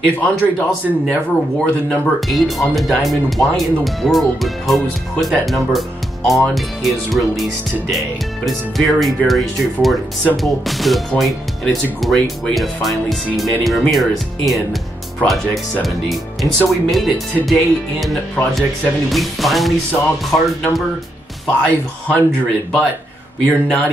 If Andre Dawson never wore the number 8 on the diamond, why in the world would Pose put that number on his release today? But it's very, very straightforward, it's simple, to the point, and it's a great way to finally see Manny Ramirez in Project 70. And so we made it. Today in Project 70, we finally saw card number 500, but we are not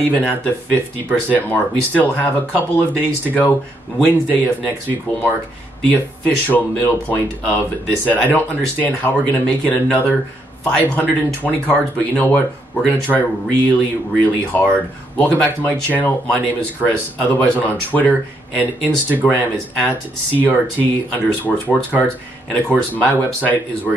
even at the 50% mark. We still have a couple of days to go. Wednesday of next week will mark the official middle point of this set. I don't understand how we're going to make it another 520 cards, but you know what? We're going to try really, really hard. Welcome back to my channel. My name is Chris, otherwise known on Twitter, and Instagram is at CRT underscore sports cards. And of course, my website is where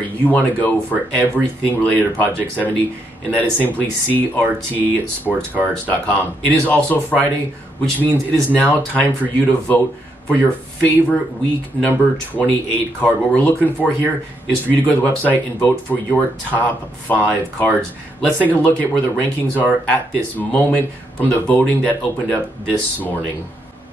you want to go for everything related to Project 70, and that is simply CRTsportscards.com. It is also Friday, which means it is now time for you to vote for your favorite week number 28 card. What we're looking for here is for you to go to the website and vote for your top five cards. Let's take a look at where the rankings are at this moment from the voting that opened up this morning.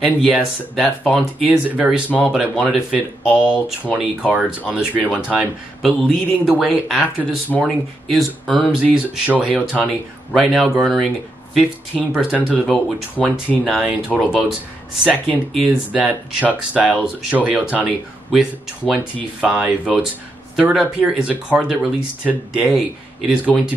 And yes, that font is very small, but I wanted to fit all 20 cards on the screen at one time. But leading the way after this morning is Ermsy's Shohei Ohtani, right now garnering 15% of the vote with 29 total votes. Second is that Chuck Styles Shohei Ohtani with 25 votes. Third up here is a card that released today. It is going to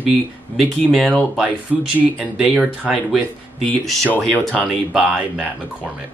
be Mickey Mantle by Fucci, and they are tied with the Shohei Ohtani by Matt McCormick.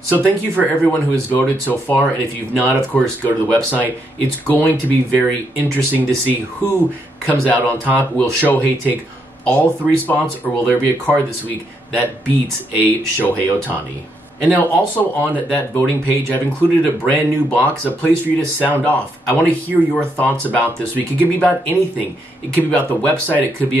So thank you for everyone who has voted so far, and if you've not, of course, go to the website. It's going to be very interesting to see who comes out on top. Will Shohei take all three spots, or will there be a card this week that beats a Shohei Ohtani? And now, also on that voting page, I've included a brand new box, a place for you to sound off. I want to hear your thoughts about this week. It could be about anything. It could be about the website, it could be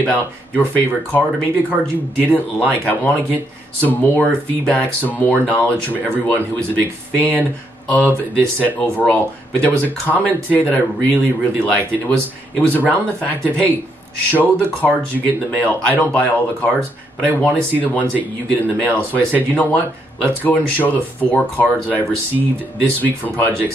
about your favorite card, or maybe a card you didn't like. I want to get some more feedback, some more knowledge from everyone who is a big fan of this set overall. But there was a comment today that I really, really liked. And it was it was around the fact of, hey, show the cards you get in the mail. I don't buy all the cards, but I want to see the ones that you get in the mail. So I said, you know what? Let's go and show the four cards that I've received this week from Project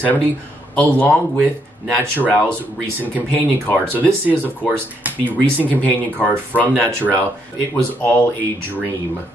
70, along with Naturel's recent companion card. So this is, of course, the recent companion card from Natural. It was all a dream.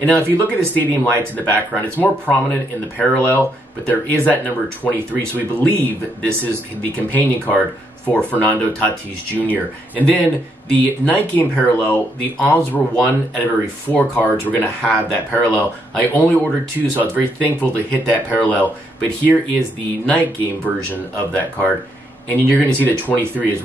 And now if you look at the stadium lights in the background, it's more prominent in the parallel, but there is that number 23. So we believe this is the companion card for Fernando Tatis Jr. And then the night game parallel, the odds were one out of every four cards were going to have that parallel. I only ordered two, so I was very thankful to hit that parallel. But here is the night game version of that card. And you're going to see that 23 is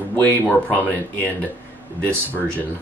way more prominent in this version.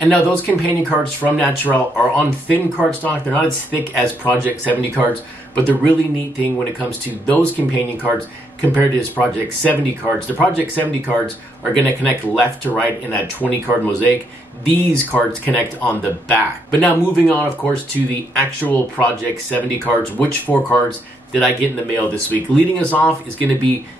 And now those companion cards from Naturel are on thin cardstock. They're not as thick as Project 70 cards, but the really neat thing when it comes to those companion cards compared to his Project 70 cards, the Project 70 cards are going to connect left to right in that 20 card mosaic. These cards connect on the back. But now moving on, of course, to the actual Project 70 cards. Which four cards did I get in the mail this week? Leading us off is going to be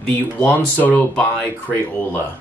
the Juan Soto by Crayola.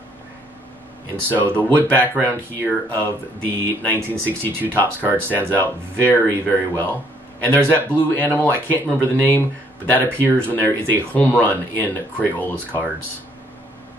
And so the wood background here of the 1962 Topps card stands out very, very well. And there's that blue animal, I can't remember the name, but that appears when there is a home run in Crayola's cards.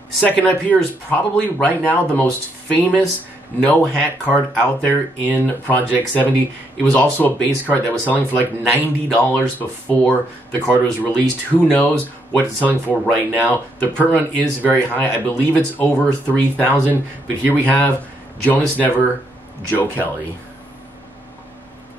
Second up here is probably right now the most famous no hat card out there in Project 70. It was also a base card that was selling for like $90 before the card was released. Who knows what it's selling for right now? The print run is very high. I believe it's over 3,000, but here we have Jonas Never, Joe Kelly.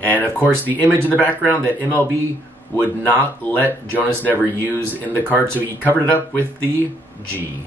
And of course, the image in the background that MLB would not let Jonas Never use in the card, so he covered it up with the G.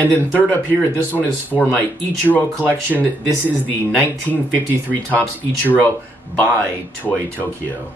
And then third up here, this one is for my Ichiro collection. This is the 1953 Topps Ichiro by Toy Tokyo.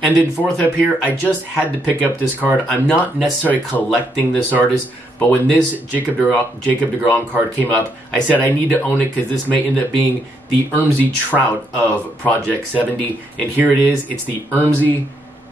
And then fourth up here, I just had to pick up this card. I'm not necessarily collecting this artist, but when this Jacob DeGrom, Jacob DeGrom card came up, I said I need to own it because this may end up being the Ermsy Trout of Project 70. And here it is. It's the Ermsy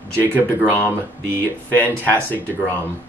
Jacob DeGrom, the fantastic DeGrom.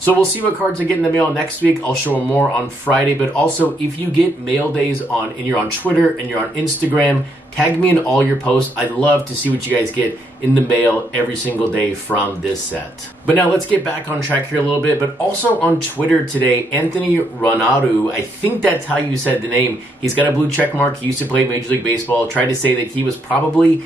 So we'll see what cards I get in the mail next week. I'll show more on Friday, but also if you get mail days on and you're on Twitter and you're on Instagram, tag me in all your posts. I'd love to see what you guys get in the mail every single day from this set. But now let's get back on track here a little bit, but also on Twitter today, Anthony Ranaudo, I think that's how you said the name. He's got a blue check mark. He used to play Major League Baseball. Tried to say that he was probably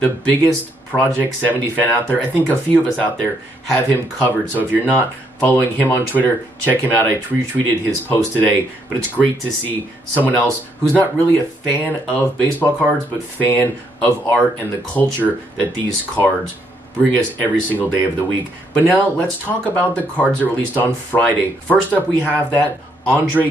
the biggest Project 70 fan out there. I think a few of us out there have him covered. So if you're not following him on Twitter, check him out. I retweeted his post today, but it's great to see someone else who's not really a fan of baseball cards, but fan of art and the culture that these cards bring us every single day of the week. But now let's talk about the cards that released on Friday. First up, we have that Andre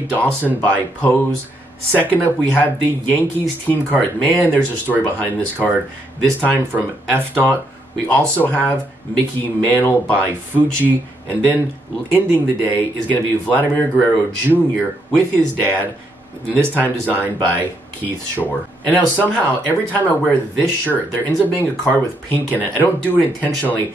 Dawson by Pose. Second up, we have the Yankees team card. Man, there's a story behind this card. This time from Efdot. We also have Mickey Mantle by Fucci. And then ending the day is going to be Vladimir Guerrero Jr. with his dad, and this time designed by Keith Shore. And now somehow, every time I wear this shirt, there ends up being a card with pink in it. I don't do it intentionally,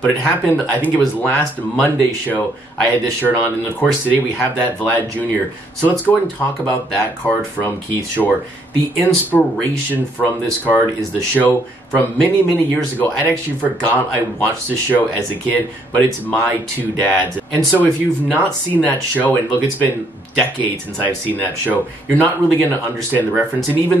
but it happened, I think it was last Monday show, I had this shirt on. And of course, today we have that Vlad Jr. So let's go ahead and talk about that card from Keith Shore. The inspiration from this card is the show from many, many years ago. I'd actually forgot I watched this show as a kid, but it's My Two Dads. And so if you've not seen that show, and look, it's been decades since I've seen that show, you're not really going to understand the reference. And even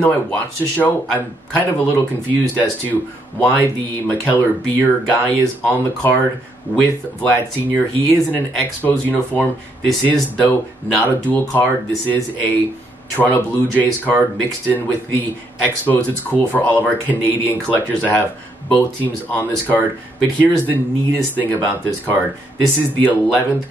though I watched the show, I'm kind of a little confused as to why the Mikkeller beer guy is on the card with Vlad Sr. He is in an Expos uniform. This is, though, not a dual card. This is a Toronto Blue Jays card mixed in with the Expos. It's cool for all of our Canadian collectors to have both teams on this card. But here's the neatest thing about this card. This is the 11th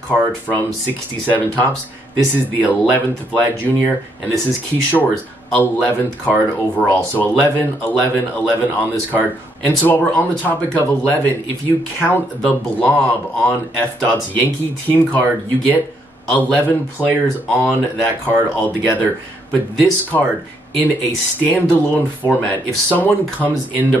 card from 67 Topps. This is the 11th Vlad Jr., and this is Keith Shore's 11th card overall. So 11, 11, 11 on this card. And so while we're on the topic of 11, if you count the blob on Efdot's Yankee team card, you get 11 players on that card altogether. But this card, in a standalone format, if someone comes into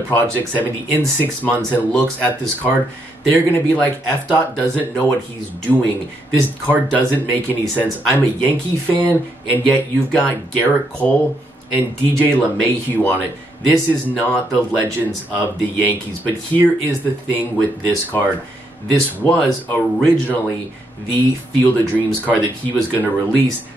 Project 70 in six months and looks at this card, they're going to be like, Efdot doesn't know what he's doing. This card doesn't make any sense. I'm a Yankee fan, and yet you've got Gerrit Cole and DJ LeMahieu on it. This is not the legends of the Yankees. But here is the thing with this card. This was originally the Field of Dreams card that he was going to release,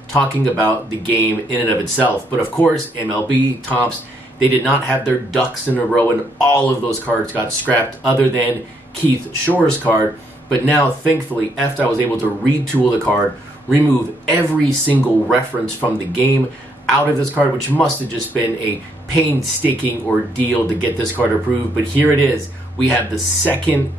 talking about the game in and of itself. But of course, MLB, Topps, they did not have their ducks in a row, and all of those cards got scrapped, other than Keith Shore's card. But now, thankfully, Efdot was able to retool the card, remove every single reference from the game out of this card, which must have just been a painstaking ordeal to get this card approved. But here it is. We have the second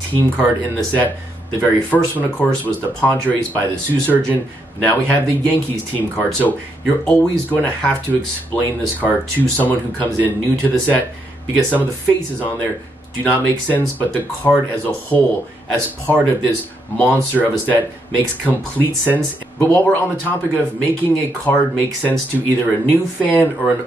team card in the set. The very first one, of course, was the Padres by the Sioux Surgeon. Now we have the Yankees team card. So you're always going to have to explain this card to someone who comes in new to the set because some of the faces on there do not make sense, but the card as a whole, as part of this monster of a set, makes complete sense. But while we're on the topic of making a card make sense to either a new fan or an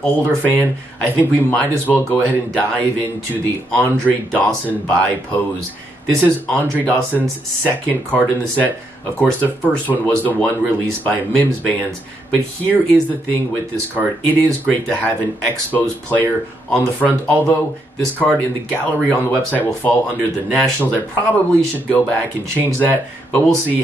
older fan, I think we might as well go ahead and dive into the Andre Dawson by pose. This is Andre Dawson's second card in the set. Of course, the first one was the one released by Mims Bands. But here is the thing with this card. It is great to have an Expos player on the front, although this card in the gallery on the website will fall under the Nationals. I probably should go back and change that, but we'll see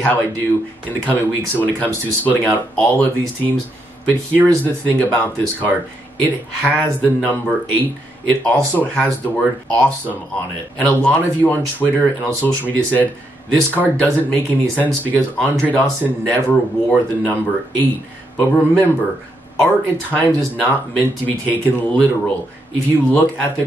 how I do in the coming weeks when it comes to splitting out all of these teams. But here is the thing about this card. It has the number 8 it also has the word awesome on it. And a lot of you on Twitter and on social media said, this card doesn't make any sense because Andre Dawson never wore the number 8. But remember, art at times is not meant to be taken literal. If you look at the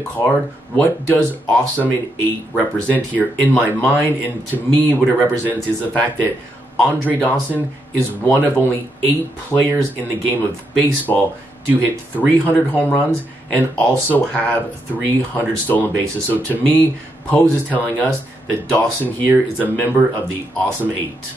card, what does awesome in 8 represent here? In my mind, and to me, what it represents is the fact that Andre Dawson is one of only eight players in the game of baseball to hit 300 home runs and also have 300 stolen bases. So to me, Pose is telling us that Dawson here is a member of the Awesome Eight.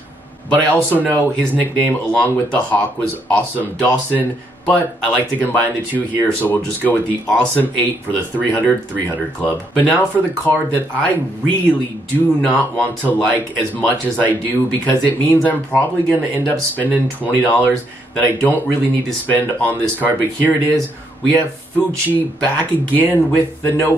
But I also know his nickname, along with the Hawk, was Awesome Dawson. But I like to combine the two here, so we'll just go with the awesome 8 for the 300 300 club. But now for the card that I really do not want to like as much as I do because it means I'm probably going to end up spending $20 that I don't really need to spend on this card, but here it is. We have Fucci back again with the no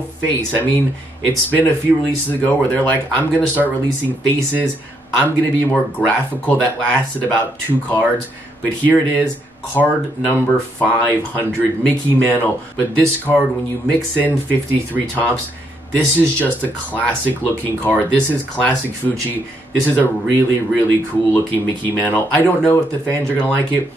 face. I mean, it's been a few releases ago where they're like, I'm going to start releasing faces. I'm going to be more graphical. That lasted about two cards. But here it is card number 500, Mickey Mantle. But this card, when you mix in 53 Topps, this is just a classic looking card. This is classic Fucci. This is a really, really cool looking Mickey Mantle. I don't know if the fans are going to like it,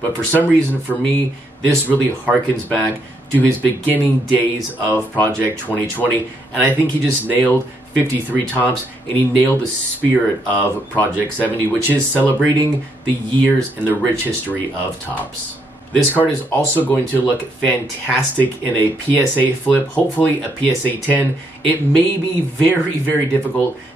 but for some reason, for me, this really harkens back to his beginning days of Project 2020. And I think he just nailed 53 Topps, and he nailed the spirit of Project 70, which is celebrating the years and the rich history of Topps. This card is also going to look fantastic in a PSA flip, hopefully a PSA 10. It may be very, very difficult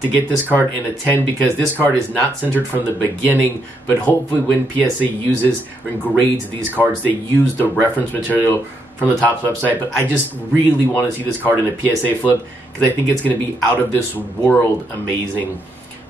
to get this card in a 10 because this card is not centered from the beginning, but hopefully when PSA uses and grades these cards, they use the reference material from the Topps website, but I just really want to see this card in a PSA flip because I think it's going to be out of this world amazing.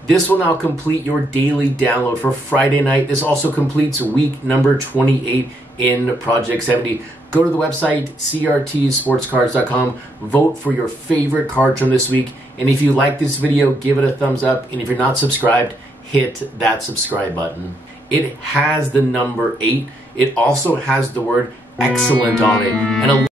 This will now complete your daily download for Friday night. This also completes week number 28 in Project 70. Go to the website, crtsportscards.com, vote for your favorite cards from this week. And if you like this video, give it a thumbs up. And if you're not subscribed, hit that subscribe button. It has the number 8. It also has the word excellent on it. And a